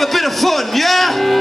have a bit of fun, yeah?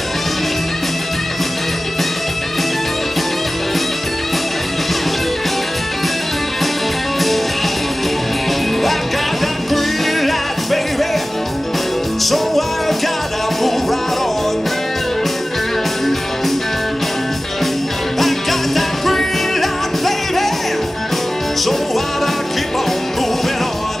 So why do I keep on moving on?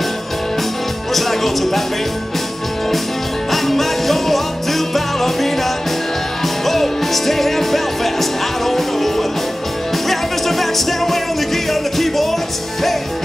Where should I go to, Pappy? I might go up to Oh, stay in Belfast, I don't know. We have Mr. On the gear on the keyboards. Hey!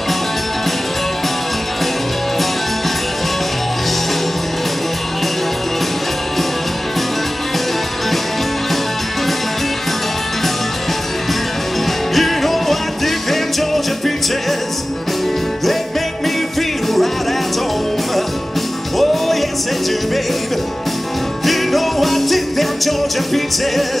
says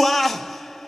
uh,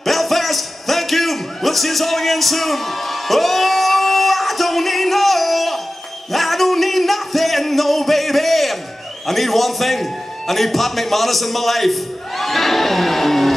Belfast. Thank you. We'll see us all again soon. Oh, I don't need no, I don't need nothing, no, baby. I need one thing. I need Pat McManus in my life.